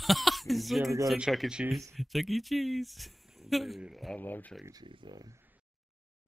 Did you ever go to Chuck E. Cheese? Chuck E. Cheese. Dude, I love Chuck E. Cheese. Though.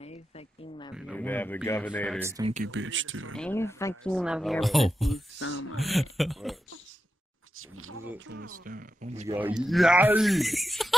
I fucking love I you. They have the wanna be a governor. Stinky bitch too. I fucking love your Oh. pussy so much. What? What's that? Oh my You go, God.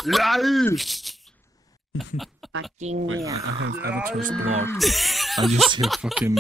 yeah, yeah. Fucking Wait, I, I yeah. have avatars blocked. I just see a fucking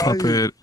puppet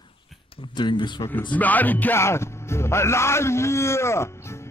doing this fucking. thing. Monica, I love you.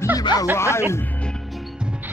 Be my wife.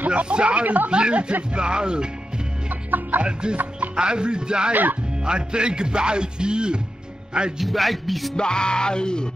You're so beautiful. I just every day I think about you, and you make me smile.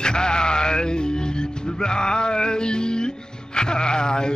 Take my hand.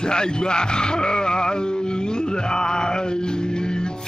Take my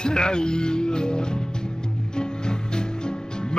hand.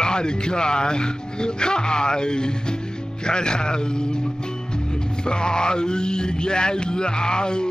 Monica, I can help falling in love.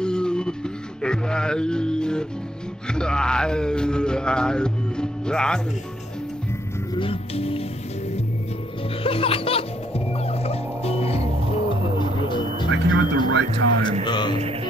I came at the right time. Uh.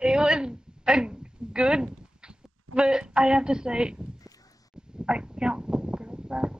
It was a good, but I have to say, I can't believe that.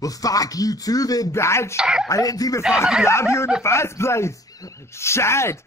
Well, fuck you too, then, bitch. I didn't even fucking love you in the first place. Shit.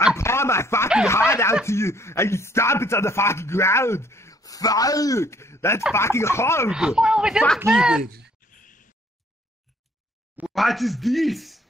I pour my fucking heart out to you, and you stomp it on the fucking ground. Fuck. That's fucking horrible. Well, we just Fuck you, met. bitch. What is this?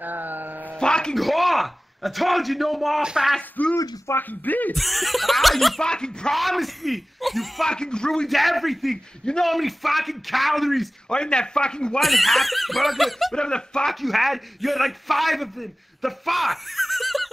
Uh, Fucking whore! I told you no more fast food, you fucking bitch! ah, you fucking promised me! You fucking ruined everything! You know how many fucking calories are in that fucking one half burger, whatever the fuck you had? You had like five of them! The fuck!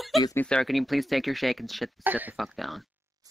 Excuse me, sir. Can you please take your shake and shit, sit the fuck down?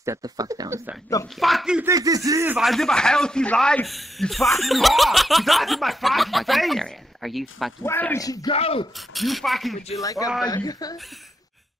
Sit the fuck down, sir. The you. fuck you think this is? I live a healthy life! You fucking whore! That's in my Are you fucking fucking face! serious? Are you fucking Where did she go? You fucking. would you like a Oh, you-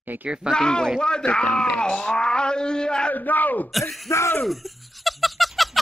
Take your fucking No, voice, what? sit down, bitch. Oh, no! No!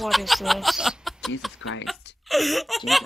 What is this? Jesus Christ. Jesus.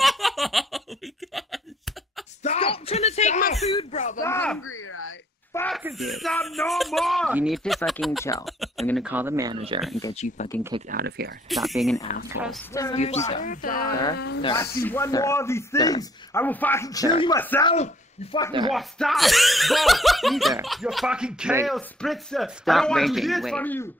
Stop! Stop trying to take my food, bro. I'm hungry, right? Fucking Dude. stop no more! You need to fucking chill. I'm gonna call the manager and get you fucking kicked out of here. Stop being an asshole. Customer Excuse me, sir. Sir, sir, I see one sir, more of these sir. things. I will fucking kill Sir. you myself. You fucking Sir. want stop? Go. Eat Sir. your fucking kale spritzer. I Stop don't want to hear wait. from you.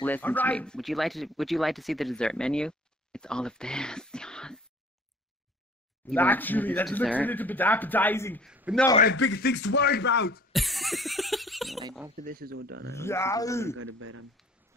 Listen to me. Alright. Would you like to? Would you like to see the dessert menu? It's all of this. Yes. You want Actually, this that looks a little bit appetizing. But no, I have bigger things to worry about. Like, After this is all done, I Yeah. honestly go to bed. I'm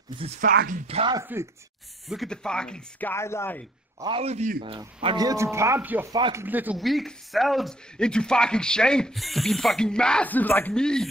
This is fucking perfect. Look at the fucking skyline. All of you. Wow. I'm here to pump your fucking little weak selves into fucking shape to be fucking massive like me.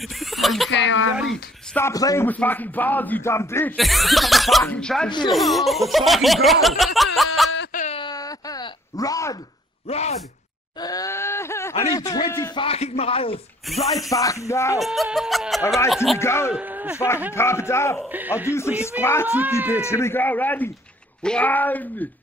Are you fucking ready? Stop playing with fucking balls, you dumb bitch. Get on the fucking treadmill. Let's fucking go. Run! Run! I need 20 fucking miles right fucking now. All right, here we go. Let's fucking pump it up. I'll do some squats with you, bitch. Here we go. Ready? One,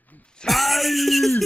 two,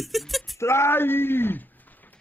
three,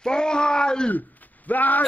four, five,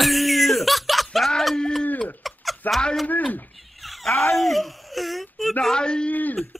five, seven, eight, nine,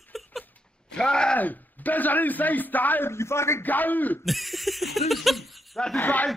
ten. Bitch, I didn't say stop. You fucking go. That's right.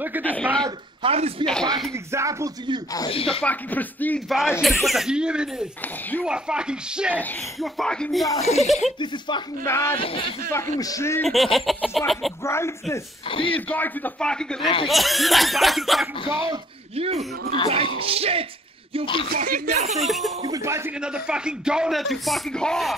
Look at this man. Have this be a fucking example to you. This is the fucking prestige version of what the human is. You are fucking shit. You are fucking nothing. This is fucking mad. This is fucking machine. This is fucking greatness. He is going to the fucking Olympics. He will be biting fucking gold. You will be biting shit. You'll be fucking nothing. You'll be biting another fucking donut, you fucking whore.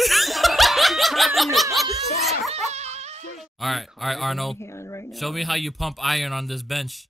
Fuck. All right, all right, Arnold. Right. Show me how you pump iron on this bench.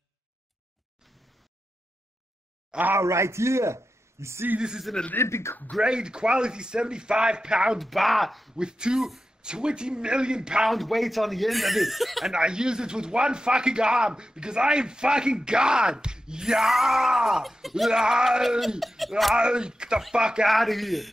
All right, here. You see, this is an Olympic grade quality 75 pound bar with two 20 million pound weights on the end of it, and I use it with one fucking arm because I am fucking God. Yeah! Ah, ah, Get the fuck out of here.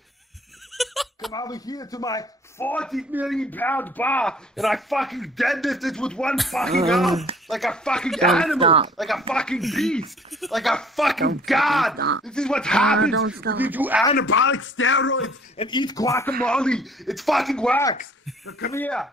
Come over here to my 40 million pound bar and I fucking deadlift it with one fucking arm like a fucking animal, stop. like a fucking beast, like a fucking Don't god. stop. This is what happens stop. when you do anabolic steroids and eat guacamole. It's fucking works. So come here.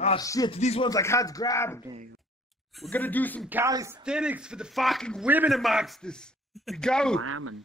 Oh shit, these ones I can't grab. We're gonna do some calisthenics for the fucking women amongst us. We go. Ramen.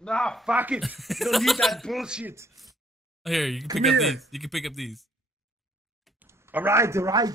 Nah, fuck it. You don't need that bullshit. Here, you can pick Come up here. these. You can pick up these. Alright, alright.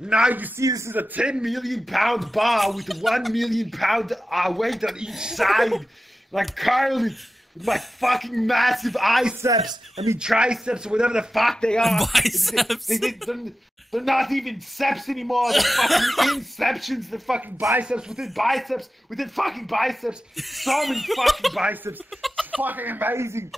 Now you see this is a 10 million pound bar with 1 million pound uh, weight on each side. like curl it with my fucking massive biceps. I mean triceps or whatever the fuck they are. Biceps. They, they, they're, they're not even seps anymore. They're fucking inceptions. They're fucking biceps within biceps within fucking biceps. So many fucking biceps. It's fucking amazing.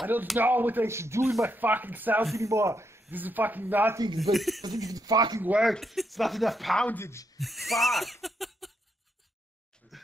I don't know what I should do with my fucking self anymore. This is fucking nothing. It doesn't even fucking work. It's not enough poundage. Fuck.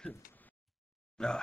Uh,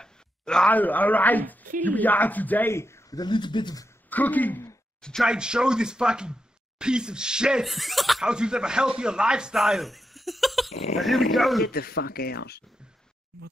all right, here we are today with a little bit of cooking to try and show this fucking piece of shit how to live a healthier lifestyle. Now, here we go. Get the fuck out.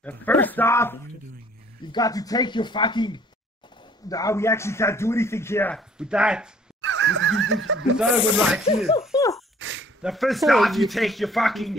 Now, First off, you've got to take your fucking. No, we actually can't do anything here with that. This, this, this other one right here. Now, first oh, off, you take your fucking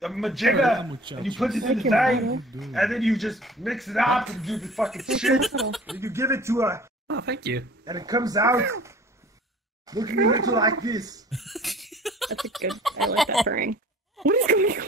the majigger and you put it in the thing, and then you just mix it up and do the fucking shit. And you give it to her, Oh, thank you. and it comes out looking a little like this. That's a good. I like that purring. What is going on?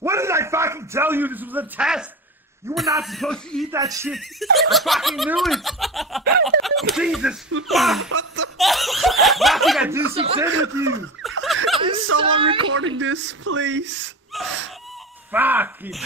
What did I fucking tell you? This was a test. You were not supposed to eat that shit. I fucking knew it. Jesus What the fuck. Nothing I do some shit with you. Is someone recording this, please? Fuck it.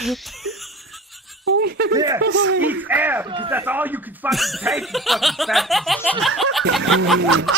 There, eat air because that's all you can fucking take. You fucking fat.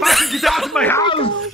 fucking get out of my house.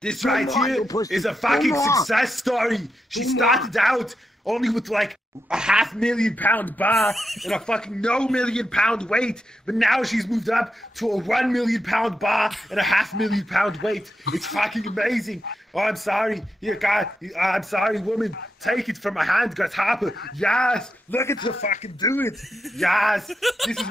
This right here is a fucking success story. She started out only with like a half million pound bar and a fucking no million pound weight, but now she's moved up to a one million pound bar and a half million pound weight. It's fucking amazing. Oh, I'm sorry. you God, I'm sorry, woman. Take it from my hand, Grasshopper. Yes, look at the fucking do it. Yes, this is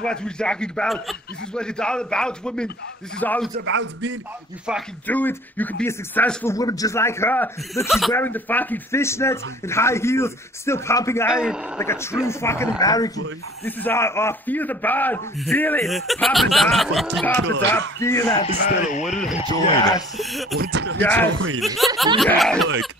what we're talking about. This is what it's all about, woman. This is all it's about, man. You fucking do it. You can be a successful woman just like her. Look, she's wearing the fucking fishnets and high heels, still pumping iron like a true fucking American. This is all, oh, feel the burn. Feel it. Pump it up. Pump it up. Feel that burn. Stella, what did I join? Yes. What did I Yes. join? Yes. Look,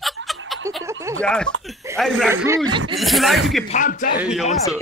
Yes. Hey, Raccoon, would you like to get pumped up? hey, yo, what's up?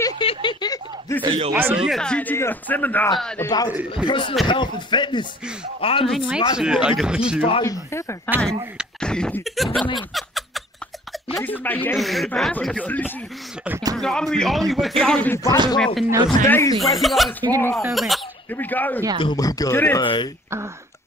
This Hey, is, yo, what's I'm up? here teaching a seminar about personal health and fitness. I'm the Fine, wait. smartest Shit, I got you. fine. Super fun. This is my game. Oh my god. No, I'm the only working You're out gonna be his sober butthole. in no Today time he's working on his You're gonna forearm. be sober. Here we go. Yeah. Oh my god, Get it.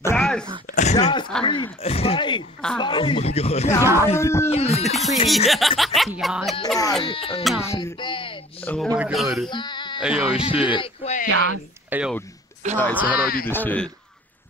Alright. Yes. Yes, queen. Slay. Oh my god. Yes. Please. Yawn. Yawn. Oh my god. Hey, yo, shit. Hey, yo. Alright, so how do I do this shit?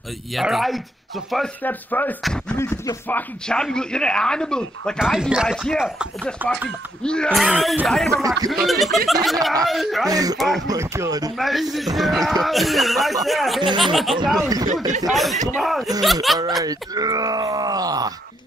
Uh, you have All to- right. So first steps first. You need to a fucking champion. You're an animal, like I do right here. And just fucking. Yeah, I am a raccoon. Yeah, I am Oh my god. Amazing. Yeah, right there. Hey, it down. Do it down. Come on. Alright.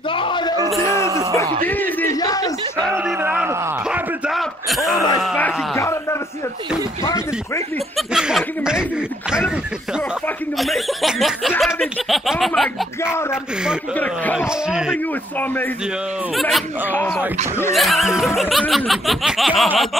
No, there it is. It's fucking easy. Yes. I don't even have to pump it up. Oh my fucking god. I've never seen a thing burn this quickly. It's fucking amazing. It's incredible. You're fucking amazing. You're savage. Oh my god. I'm fucking gonna oh, come all shit. over you. It's so amazing. Yo. Me Oh my hard. God,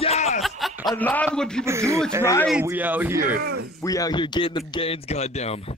yes. I love when people do it Hey, right. yo, we out here. We out here getting them gains, goddamn.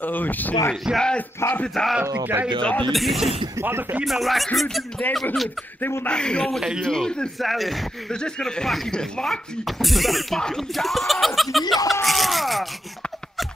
Oh shit. Fuck yes, pop it up, Oh the my God, all the bitches, all the female raccoons in the neighborhood. They will not know what Hey, to yo. do with themselves. They're just gonna fucking block you. They're fucking yes, yeah.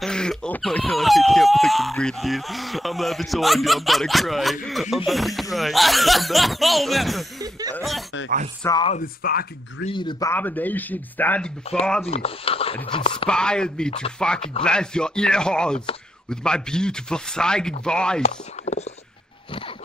Oh my god, I can't fucking breathe, dude. I'm laughing so hard, dude. I'm about to cry. I'm about to cry. I'm about Oh man. I saw this fucking green abomination standing before me, and it inspired me to fucking bless your ear holes with my beautiful singing voice.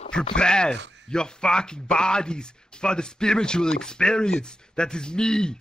Prepare your fucking bodies for the spiritual experience that is me.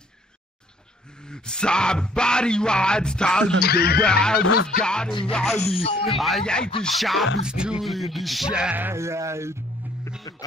Somebody once told me the world was gone around me. I ain't the sharpest tool in the shed.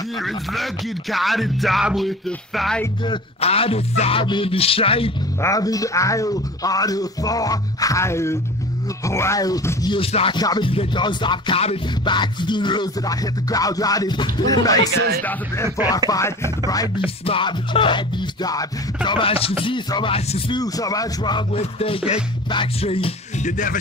Here is looking kind of dumb with a finger and a thumb in the shape of an L on her forehead. Well, you start coming, you don't stop coming back to the rules that I hit the ground running. It oh makes sense nothing before I find brain be smart, but your head needs time. So much to see, so much to do, so much wrong with thinking. Backstreet, you never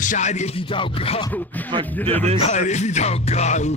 shine if you don't go. You never shine if you don't go.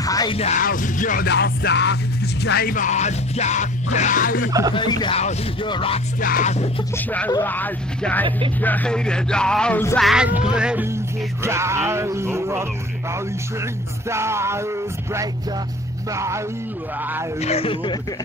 Hey now, you're an all-star, you on, yeah, yeah. Hey now, you're a rock star, show on, yeah, you hated all that glitters down. All these shooting stars break the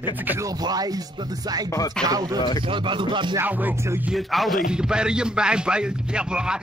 it's a cool place, but the same oh, is colder. But the love now, wait till you get older. You better your man. Yeah.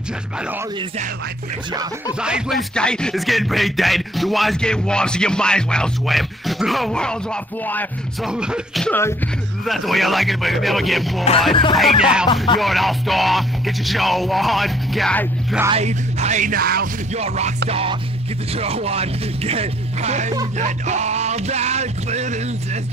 Just about all this satellite picture. The ice blue sky is getting pretty dead. The water's getting warm, so you might as well swim. The world's on fire, so that's the way I like it, but you never get bored. Hey now, you're an all-star. Get your show on. Get paid. Hey now, you're a rock star. Get the show on. Get paid. Get all that glitters is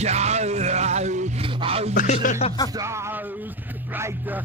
gone. Oh, the shooting stars break the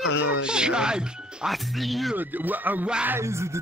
moon. Strike. I see you. Why is it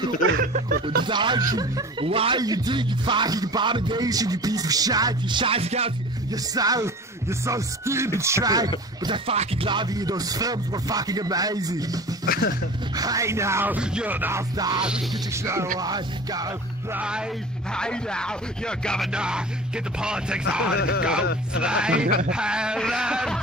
why you doing you fucking abomination, you piece of shit, you shite out yourself, you're so stupid, Shrek. But I fucking love you, those films were fucking amazing. hey now, you're an all-star, get your show on, go play. Hey now, you're governor, get the politics on, go slay. Helen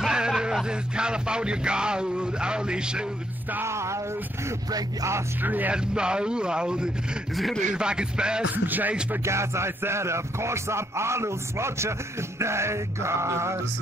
glitters is California gold, only shooting stars, break the Austrian mold. If I could spare some change for gas, I said, of course I'm Arnold Schwarzenegger. This.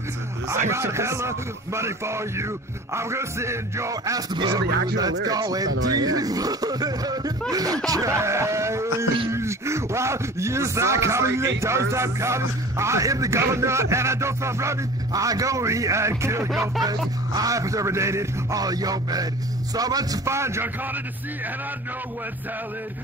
I got hella money for you. I'm gonna send your ass to the are the room. actual Let's go and change. Well, you start coming, you don't stop coming. I am the governor, and I don't stop running. I go eat and kill your friends. I've exterminated all your men. So much fun, drunk on the sea, and I know what's selling.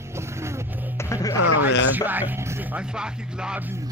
Oh, man. Shrek, I fucking love you.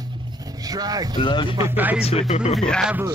Shrek, Love you're my you favorite movie ever.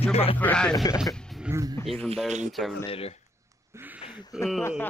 You're my friend. Even better than Terminator. Oh my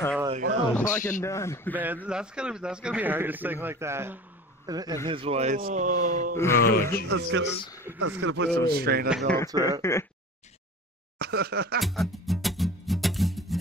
Oh, god. fucking done. Man, that's gonna that's gonna be hard to sing like that in, in his voice. Oh, that's gonna that's gonna put some strain on Noel's throat.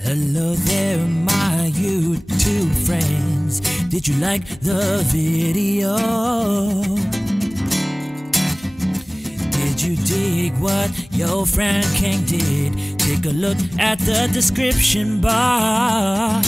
Hello there, my YouTube friends. Did you like the video? Did you dig what your friend King did? Take a look at the description box.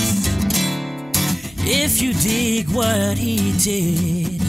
If you dig what he did,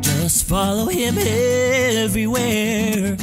just follow him everywhere.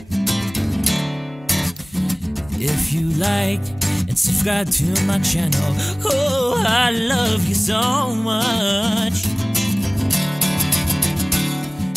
If you like and subscribe to my channel, oh, I love you so much.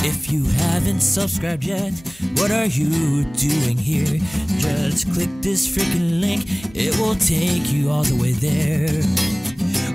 If you haven't subscribed yet, what are you doing here? Just click this freaking link, it will take you all the way there.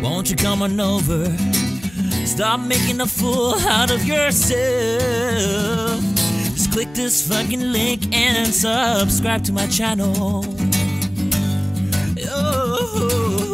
Won't you come on over? Stop making a fool out of yourself. Just click this fucking link and subscribe to my channel. Oh,